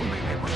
for being able to